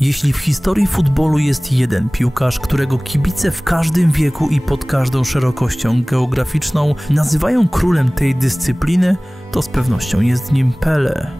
Jeśli w historii futbolu jest jeden piłkarz, którego kibice w każdym wieku i pod każdą szerokością geograficzną nazywają królem tej dyscypliny, to z pewnością jest nim Pele.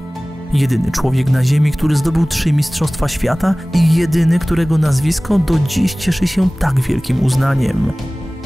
Jedyny człowiek na Ziemi, który zdobył trzy Mistrzostwa Świata i jedyny, którego nazwisko do dziś cieszy się tak wielkim uznaniem.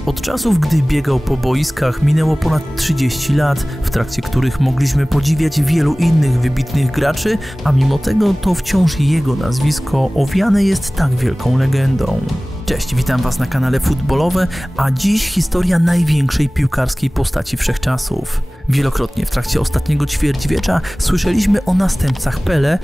Od czasów, gdy biegał po boiskach, minęło ponad 30 lat, w trakcie których mogliśmy podziwiać wielu innych wybitnych graczy, a mimo tego to wciąż jego nazwisko owiane jest tak wielką legendą. Cześć, witam Was na kanale Futbolowe, a dziś historia największej piłkarskiej postaci wszechczasów. Wielokrotnie w trakcie ostatniego ćwierćwiecza słyszeliśmy o następcach Pele,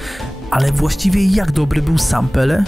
ale właściwie jak dobry był sam Pele?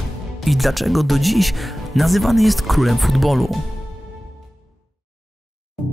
I dlaczego do dziś nazywany jest królem futbolu?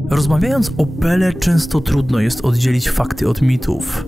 Rozmawiając o Pele, często trudno jest oddzielić fakty od mitów.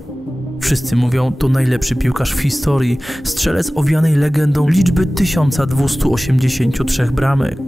Wszyscy mówią, to najlepszy piłkarz w historii, strzelec owianej legendą liczby 1283 bramek.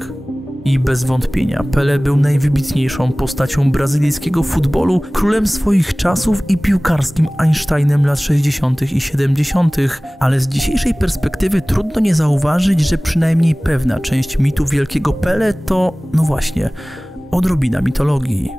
I bez wątpienia Pele był najwybitniejszą postacią brazylijskiego futbolu, królem swoich czasów i piłkarskim Einsteinem lat 60. i 70., ale z dzisiejszej perspektywy trudno nie zauważyć, że przynajmniej pewna część mitu wielkiego Pele to, no właśnie, odrobina mitologii.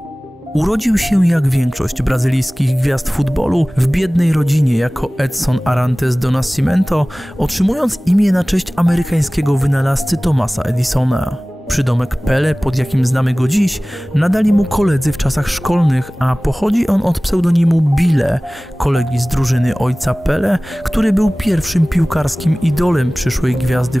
Urodził się jak większość brazylijskich gwiazd futbolu w biednej rodzinie jako Edson Arantes do Nascimento, otrzymując imię na cześć amerykańskiego wynalazcy Thomasa Edisona. Przydomek Pele, pod jakim znamy go dziś, nadali mu koledzy w czasach szkolnych, a pochodzi on od pseudonimu Bile, kolegi z drużyny ojca Pele, który był pierwszym piłkarskim idolem przyszłej gwiazdy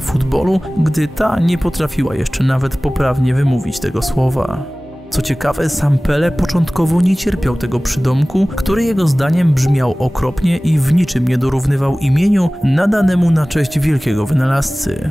futbolu, gdy ta nie potrafiła jeszcze nawet poprawnie wymówić tego słowa. Co ciekawe, sam Pele początkowo nie cierpiał tego przydomku, który jego zdaniem brzmiał okropnie i w niczym nie dorównywał imieniu nadanemu na cześć wielkiego wynalazcy.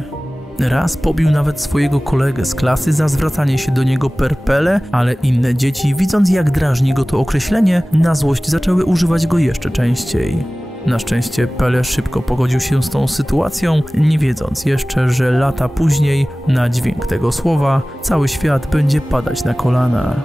Raz pobił nawet swojego kolegę z klasy za zwracanie się do niego per Pele, ale inne dzieci, widząc jak drażni go to określenie, na złość zaczęły używać go jeszcze częściej. Na szczęście Pele szybko pogodził się z tą sytuacją, nie wiedząc jeszcze, że lata później, na dźwięk tego słowa, cały świat będzie padać na kolana.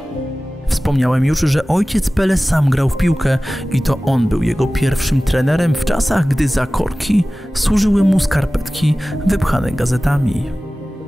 Wspomniałem już, że ojciec Pele sam grał w piłkę i to on był jego pierwszym trenerem w czasach, gdy za korki służyły mu skarpetki wypchane gazetami.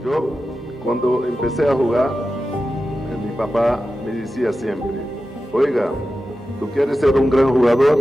Yo, cuando empecé a jugar, mi papá me decía siempre, oiga, tú quieres ser un gran jugador,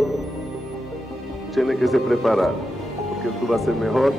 tienes que se preparar, porque tú vas a ser mejor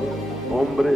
hombre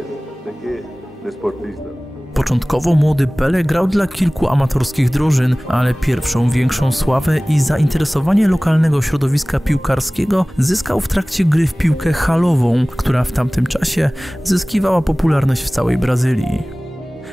de que deportista. Początkowo młody Pele grał dla kilku amatorskich drużyn, ale pierwszą większą sławę i zainteresowanie lokalnego środowiska piłkarskiego zyskał w trakcie gry w piłkę halową, która w tamtym czasie zyskiwała popularność w całej Brazylii.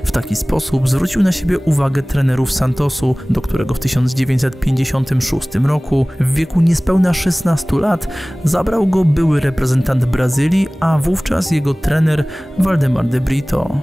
W taki sposób zwrócił na siebie uwagę trenerów Santosu, do którego w 1956 roku, w wieku niespełna 16 lat, zabrał go były reprezentant Brazylii, a wówczas jego trener Waldemar de Brito.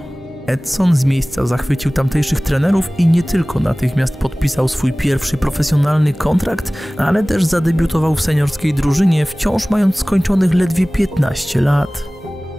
Edson z miejsca zachwycił tamtejszych trenerów i nie tylko natychmiast podpisał swój pierwszy profesjonalny kontrakt, ale też zadebiutował w seniorskiej drużynie, wciąż mając skończonych ledwie 15 lat.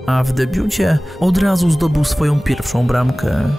A w debiucie od razu zdobył swoją pierwszą bramkę.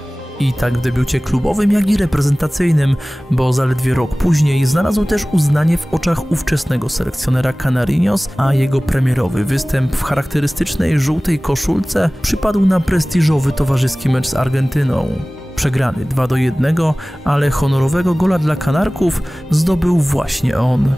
I tak w debiucie klubowym, jak i reprezentacyjnym, bo zaledwie rok później znalazł też uznanie w oczach ówczesnego selekcjonera Canarinos, a jego premierowy występ w charakterystycznej żółtej koszulce przypadł na prestiżowy towarzyski mecz z Argentyną. Przegrany 2 do 1, ale honorowego gola dla Kanarków zdobył właśnie on.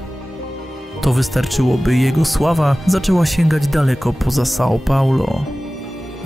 To wystarczyło, by jego sława zaczęła sięgać daleko poza São Paulo.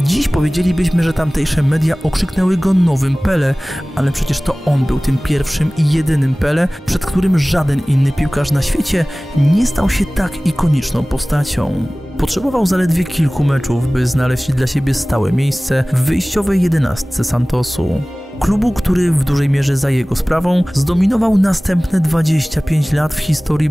Dziś powiedzielibyśmy, że tamtejsze media okrzyknęły go nowym Pele, ale przecież to on był tym pierwszym i jedynym Pele, przed którym żaden inny piłkarz na świecie nie stał się tak ikoniczną postacią. Potrzebował zaledwie kilku meczów, by znaleźć dla siebie stałe miejsce w wyjściowej jedenastce Santosu. Klubu, który w dużej mierze za jego sprawą zdominował następne 25 lat w historii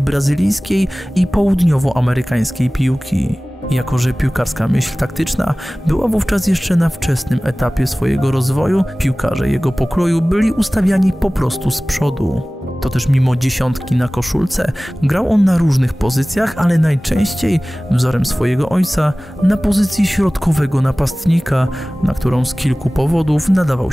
brazylijskiej i południowoamerykańskiej piłki. Jako, że piłkarska myśl taktyczna była wówczas jeszcze na wczesnym etapie swojego rozwoju, piłkarze jego pokroju byli ustawiani po prostu z przodu. To też mimo dziesiątki na koszulce, grał on na różnych pozycjach, ale najczęściej, wzorem swojego ojca, na pozycji środkowego napastnika, na którą z kilku powodów nadawał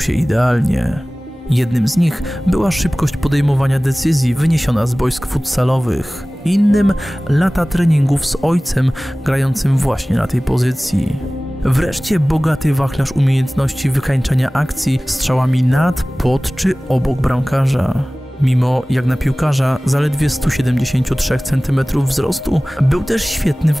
się idealnie. Jednym z nich była szybkość podejmowania decyzji wyniesiona z boisk futsalowych. Innym lata treningów z ojcem grającym właśnie na tej pozycji. Wreszcie bogaty wachlarz umiejętności wykańczania akcji strzałami nad, pod czy obok bramkarza. Mimo jak na piłkarza zaledwie 173 cm wzrostu, był też świetny w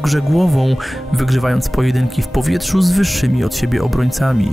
grze głową, wygrywając pojedynki w powietrzu z wyższymi od siebie obrońcami.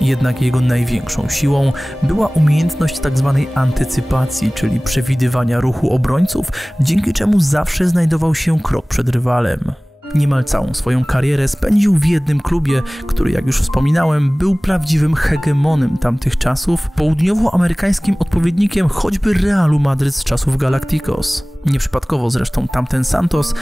Jednak jego największą siłą była umiejętność tzw. Tak antycypacji, czyli przewidywania ruchu obrońców, dzięki czemu zawsze znajdował się krok przed rywalem. Niemal całą swoją karierę spędził w jednym klubie, który, jak już wspominałem, był prawdziwym hegemonem tamtych czasów, południowoamerykańskim odpowiednikiem choćby Realu Madryt z czasów Galacticos. Nieprzypadkowo zresztą tamten Santos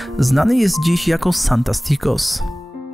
znany jest dziś jako Santasticos.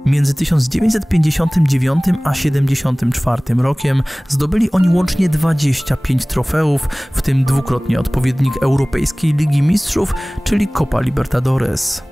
Między 1959 a 1974 rokiem zdobyli oni łącznie 25 trofeów, w tym dwukrotnie odpowiednik Europejskiej Ligi Mistrzów, czyli Copa Libertadores.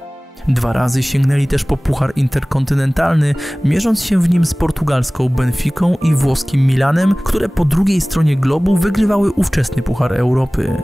Dwa razy sięgnęli też po puchar interkontynentalny, mierząc się w nim z portugalską Benficą i włoskim Milanem, które po drugiej stronie globu wygrywały ówczesny puchar Europy.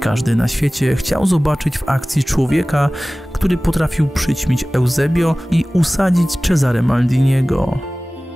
Każdy na świecie chciał zobaczyć w akcji człowieka, który potrafił przyćmić Eusebio i usadzić Cezare Maldiniego.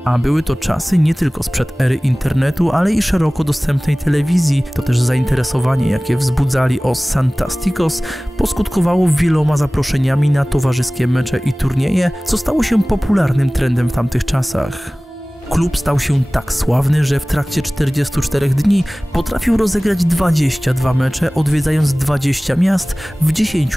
A były to czasy nie tylko sprzed ery internetu, ale i szeroko dostępnej telewizji. To też zainteresowanie, jakie wzbudzali o Santasticos, poskutkowało wieloma zaproszeniami na towarzyskie mecze i turnieje, co stało się popularnym trendem w tamtych czasach. Klub stał się tak sławny, że w trakcie 44 dni potrafił rozegrać 22 mecze, odwiedzając 20 miast w 10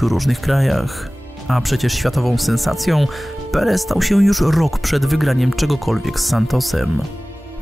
różnych krajach. A przecież światową sensacją Pele stał się już rok przed wygraniem czegokolwiek z Santosem.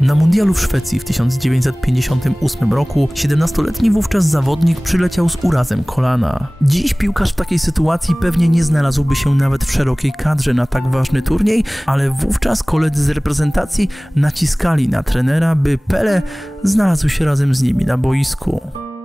Na mundialu w Szwecji w 1958 roku 17-letni wówczas zawodnik przyleciał z urazem kolana. Dziś piłkarz w takiej sytuacji pewnie nie znalazłby się nawet w szerokiej kadrze na tak ważny turniej, ale wówczas koledzy z reprezentacji naciskali na trenera, by Pele znalazł się razem z nimi na boisku.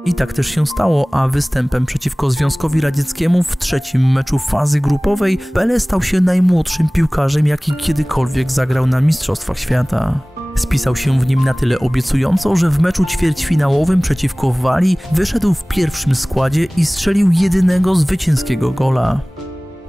I tak też się stało, a występem przeciwko Związkowi Radzieckiemu w trzecim meczu fazy grupowej Pele stał się najmłodszym piłkarzem, jaki kiedykolwiek zagrał na Mistrzostwach Świata. Spisał się w nim na tyle obiecująco, że w meczu ćwierćfinałowym przeciwko Walii wyszedł w pierwszym składzie i strzelił jedynego zwycięskiego gola.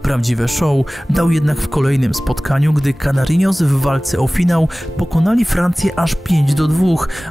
Prawdziwe show dał jednak w kolejnym spotkaniu, gdy Canarinos w walce o finał pokonali Francję aż 5 do 2,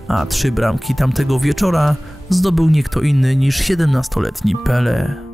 a trzy bramki tamtego wieczora zdobył nie kto inny niż 17-letni Pele.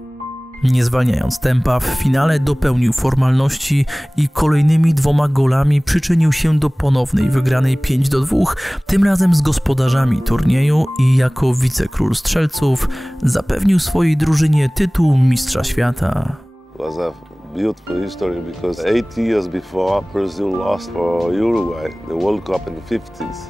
Nie zwalniając tempa, w finale dopełnił formalności i kolejnymi dwoma golami przyczynił się do ponownej wygranej 5 do 2, tym razem z gospodarzami turnieju i jako wicekról strzelców zapewnił swojej drużynie tytuł Mistrza Świata. Was a beautiful history because eight years before Brazil lost for Uruguay the World Cup in the 50s.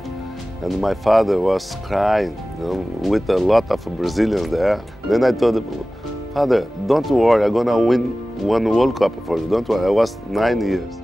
and my father was crying you know, with a lot of Brazilians there. Then I told him, Father, don't worry, I'm gonna win one World Cup for you. Don't worry, I was nine years.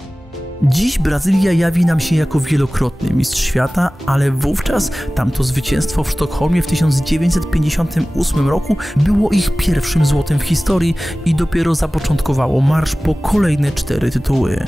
Dziś Brazylia jawi nam się jako wielokrotny mistrz świata, ale wówczas tamto zwycięstwo w Sztokholmie w 1958 roku było ich pierwszym złotem w historii i dopiero zapoczątkowało marsz po kolejne cztery tytuły.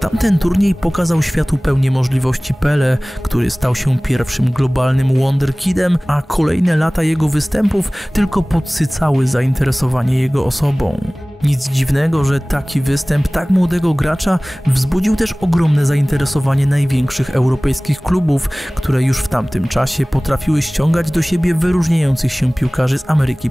Tamten turniej pokazał światu pełnię możliwości Pele, który stał się pierwszym globalnym wonderkidem, a kolejne lata jego występów tylko podsycały zainteresowanie jego osobą. Nic dziwnego, że taki występ tak młodego gracza wzbudził też ogromne zainteresowanie największych europejskich klubów, które już w tamtym czasie potrafiły ściągać do siebie wyróżniających się piłkarzy z Ameryki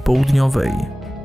Południowej.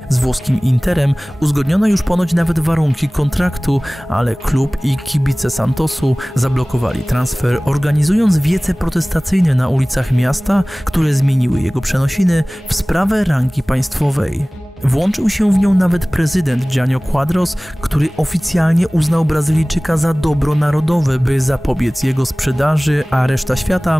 Z włoskim Interem uzgodniono już ponoć nawet warunki kontraktu, ale klub i kibice Santosu zablokowali transfer, organizując wiece protestacyjne na ulicach miasta, które zmieniły jego przenosiny w sprawę rangi państwowej. Włączył się w nią nawet prezydent Gianni Quadros, który oficjalnie uznał Brazylijczyka za dobro narodowe, by zapobiec jego sprzedaży, a reszta świata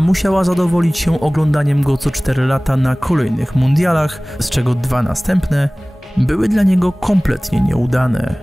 musiała zadowolić się oglądaniem go co 4 lata na kolejnych mundialach, z czego dwa następne były dla niego kompletnie nieudane.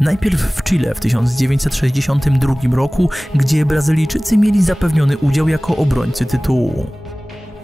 Najpierw w Chile w 1962 roku, gdzie Brazylijczycy mieli zapewniony udział jako obrońcy tytułu.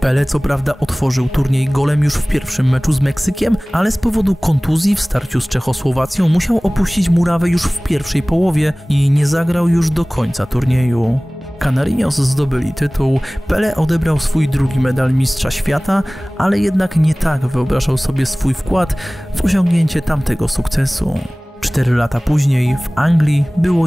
Pele co prawda otworzył turniej golem już w pierwszym meczu z Meksykiem, ale z powodu kontuzji w starciu z Czechosłowacją musiał opuścić murawę już w pierwszej połowie i nie zagrał już do końca turnieju. Canarinos zdobyli tytuł, Pele odebrał swój drugi medal Mistrza Świata, ale jednak nie tak wyobrażał sobie swój wkład w osiągnięcie tamtego sukcesu. Cztery lata później w Anglii było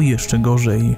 jeszcze gorzej.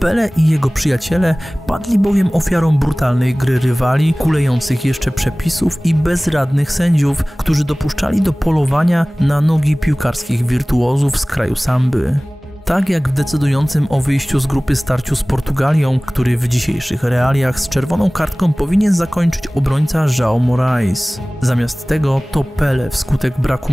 Pele i jego przyjaciele padli bowiem ofiarą brutalnej gry rywali, kulejących jeszcze przepisów i bezradnych sędziów, którzy dopuszczali do polowania na nogi piłkarskich wirtuozów z kraju samby tak jak w decydującym o wyjściu z grupy starciu z Portugalią, który w dzisiejszych realiach z czerwoną kartką powinien zakończyć obrońca João Moraes. Zamiast tego to Pele wskutek braku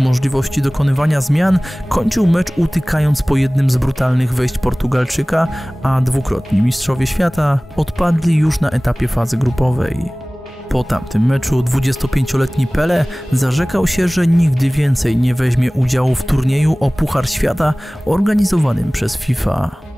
możliwości dokonywania zmian kończył mecz utykając po jednym z brutalnych wejść Portugalczyka, a dwukrotni mistrzowie świata odpadli już na etapie fazy grupowej. Po tamtym meczu 25-letni Pele zarzekał się, że nigdy więcej nie weźmie udziału w turnieju o Puchar Świata organizowanym przez FIFA.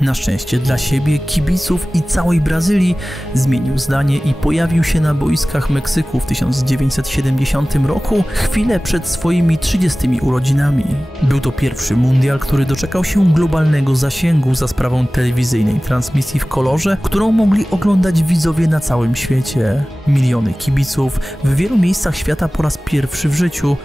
Na szczęście dla siebie, kibiców i całej Brazylii zmienił zdanie i pojawił się na boiskach Meksyku w 1970 roku, chwilę przed swoimi 30 urodzinami. Był to pierwszy mundial, który doczekał się globalnego zasięgu za sprawą telewizyjnej transmisji w kolorze, którą mogli oglądać widzowie na całym świecie. Miliony kibiców w wielu miejscach świata po raz pierwszy w życiu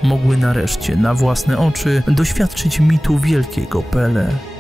mogły nareszcie na własne oczy doświadczyć mitu wielkiego Pele.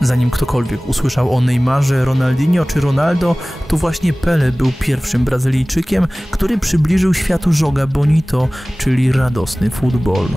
Zanim ktokolwiek usłyszał o Neymarze, Ronaldinho czy Ronaldo, to właśnie Pele był pierwszym Brazylijczykiem, który przybliżył światu Joga Bonito, czyli radosny futbol.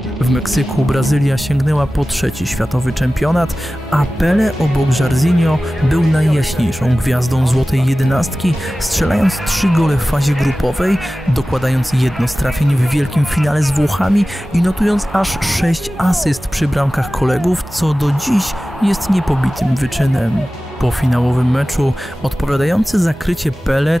W Meksyku Brazylia sięgnęła po trzeci światowy czempionat, a Pele obok Jarzinho był najjaśniejszą gwiazdą złotej jedenastki, strzelając trzy gole w fazie grupowej, dokładając jedno z trafień w wielkim finale z Włochami i notując aż sześć asyst przy bramkach kolegów, co do dziś jest niepobitym wyczynem. Po finałowym meczu odpowiadający za krycie Pele,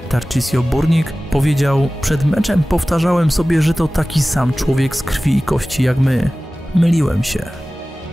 Tarcisio Burnik, powiedział Przed meczem powtarzałem sobie, że to taki sam człowiek z krwi i kości jak my. Myliłem się.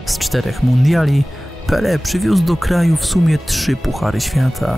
Z czterech mundiali Pele przywiózł do kraju w sumie trzy puchary świata.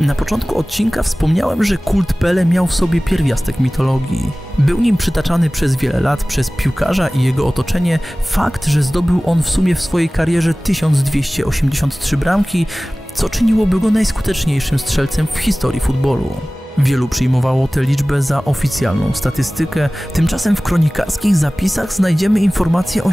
Na początku odcinka wspomniałem, że kult Pele miał w sobie pierwiastek mitologii. Był nim przytaczany przez wiele lat przez piłkarza i jego otoczenie fakt, że zdobył on w sumie w swojej karierze 1283 bramki, co czyniłoby go najskuteczniejszym strzelcem w historii futbolu. Wielu przyjmowało tę liczbę za oficjalną statystykę, tymczasem w kronikarskich zapisach znajdziemy informacje o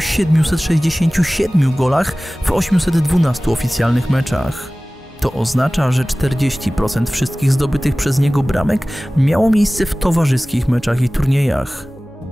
767 golach w 812 oficjalnych meczach. To oznacza, że 40% wszystkich zdobytych przez niego bramek miało miejsce w towarzyskich meczach i turniejach.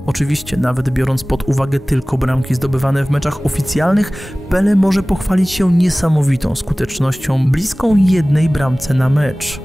Oczywiście, nawet biorąc pod uwagę tylko bramki zdobywane w meczach oficjalnych, Pele może pochwalić się niesamowitą skutecznością, bliską jednej bramce na mecz.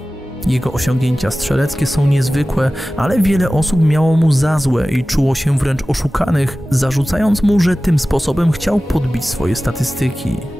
Jego osiągnięcia strzeleckie są niezwykłe, ale wiele osób miało mu za złe i czuło się wręcz oszukanych, zarzucając mu, że tym sposobem chciał podbić swoje statystyki.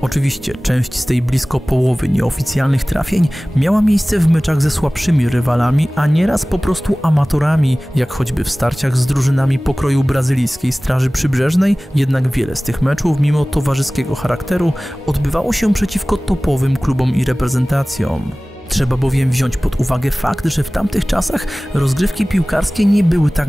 Oczywiście część z tej blisko połowy nieoficjalnych trafień miała miejsce w meczach ze słabszymi rywalami, a nieraz po prostu amatorami, jak choćby w starciach z drużynami pokroju brazylijskiej Straży Przybrzeżnej, jednak wiele z tych meczów, mimo towarzyskiego charakteru, odbywało się przeciwko topowym klubom i reprezentacjom. Trzeba bowiem wziąć pod uwagę fakt, że w tamtych czasach rozgrywki piłkarskie nie były tak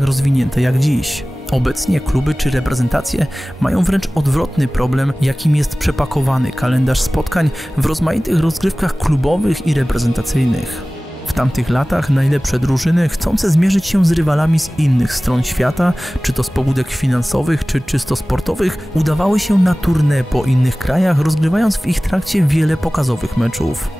rozwinięte jak dziś. Obecnie kluby czy reprezentacje mają wręcz odwrotny problem, jakim jest przepakowany kalendarz spotkań w rozmaitych rozgrywkach klubowych i reprezentacyjnych. W tamtych latach najlepsze drużyny, chcące zmierzyć się z rywalami z innych stron świata, czy to z pobudek finansowych, czy czysto sportowych, udawały się na tournée po innych krajach, rozgrywając w ich trakcie wiele pokazowych meczów.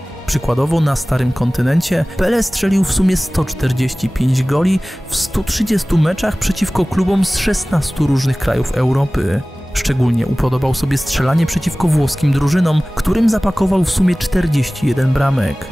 Przykładowo na starym kontynencie Pele strzelił w sumie 145 goli w 130 meczach przeciwko klubom z 16 różnych krajów Europy. Szczególnie upodobał sobie strzelanie przeciwko włoskim drużynom, którym zapakował w sumie 41 bramek.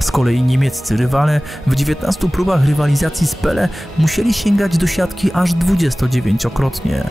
Z kolei niemieccy rywale w 19 próbach rywalizacji z Pele musieli sięgać do siatki aż 29-krotnie.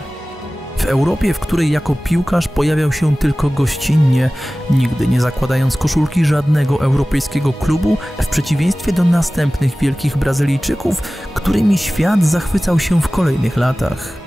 W Europie, w której jako piłkarz pojawiał się tylko gościnnie, nigdy nie zakładając koszulki żadnego europejskiego klubu, w przeciwieństwie do następnych wielkich Brazylijczyków, którymi świat zachwycał się w kolejnych latach.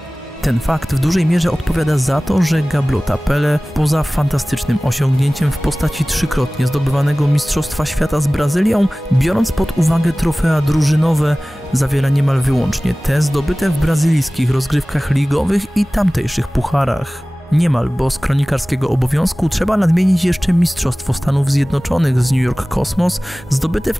Ten fakt w dużej mierze odpowiada za to, że Gablota Pele, poza fantastycznym osiągnięciem w postaci trzykrotnie zdobywanego Mistrzostwa Świata z Brazylią, biorąc pod uwagę trofea drużynowe, zawiera niemal wyłącznie te zdobyte w brazylijskich rozgrywkach ligowych i tamtejszych pucharach. Niemal, bo z kronikarskiego obowiązku trzeba nadmienić jeszcze Mistrzostwo Stanów Zjednoczonych z New York Cosmos, zdobyte w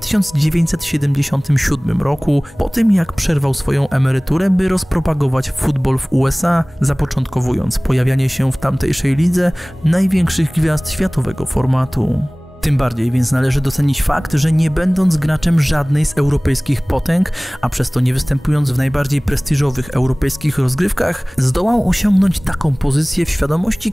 1977 roku, po tym jak przerwał swoją emeryturę, by rozpropagować futbol w USA, zapoczątkowując pojawianie się w tamtejszej lidze największych gwiazd światowego formatu. Tym bardziej więc należy docenić fakt, że nie będąc graczem żadnej z europejskich potęg, a przez to nie występując w najbardziej prestiżowych europejskich rozgrywkach, zdołał osiągnąć taką pozycję w świadomości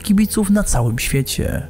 kibiców na całym świecie.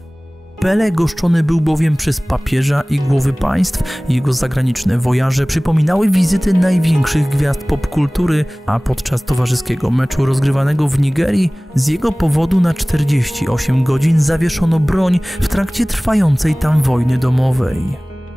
Pele goszczony był bowiem przez papieża i głowy państw, jego zagraniczne wojaże przypominały wizyty największych gwiazd popkultury, a podczas towarzyskiego meczu rozgrywanego w Nigerii z jego powodu na 48 godzin zawieszono broń w trakcie trwającej tam wojny domowej.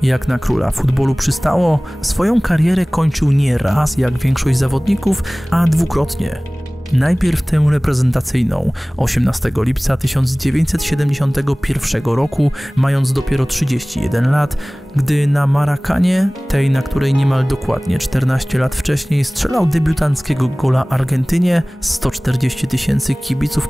Jak na króla futbolu przystało, swoją karierę kończył nie raz jak większość zawodników, a dwukrotnie. Najpierw tę reprezentacyjną 18 lipca 1971 roku, mając dopiero 31 lat, gdy na Marakanie, tej na której niemal dokładnie 14 lat wcześniej strzelał debiutanckiego gola Argentynie, 140 tysięcy kibiców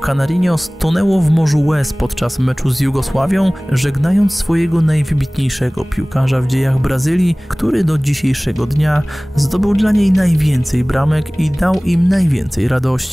Canarinho stonęło w morzu łez podczas meczu z Jugosławią, żegnając swojego najwybitniejszego piłkarza w dziejach Brazylii, który do dzisiejszego dnia zdobył dla niej najwięcej bramek i dał im najwięcej radości.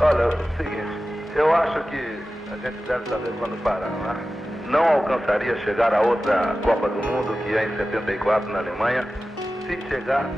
Olha, é o seguinte, eu acho que a gente deve saber quando parar, né? Não alcançaria chegar a outra Copa do Mundo, que é em 74 na Alemanha. Se chegasse,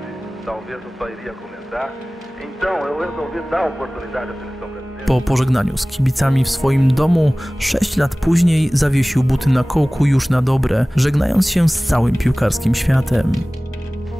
talvez eu só iria começar. Então eu resolvi dar oportunidade à seleção brasileira. Po pożegnaniu z kibicami w swoim domu, sześć lat później zawiesił buty na kołku już na dobre, żegnając się z całym piłkarskim światem.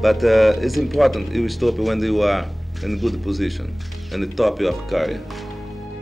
But uh, it's important you stop when you are in a good position, the top of career.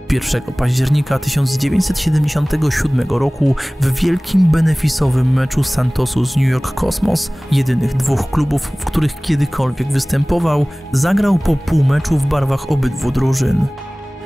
1 października 1977 roku w wielkim benefisowym meczu Santosu z New York Cosmos, jedynych dwóch klubów, w których kiedykolwiek występował, zagrał po pół meczu w barwach obydwu drużyn.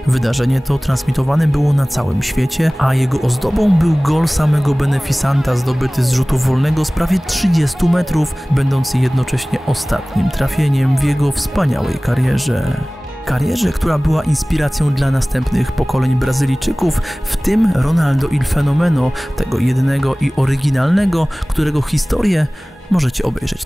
Wydarzenie to transmitowane było na całym świecie, a jego ozdobą był gol samego beneficanta zdobyty z rzutu wolnego z prawie 30 metrów, będący jednocześnie ostatnim trafieniem w jego wspaniałej karierze karierze, która była inspiracją dla następnych pokoleń Brazylijczyków, w tym Ronaldo il Fenomeno, tego jednego i oryginalnego, którego historię możecie obejrzeć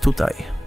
tutaj.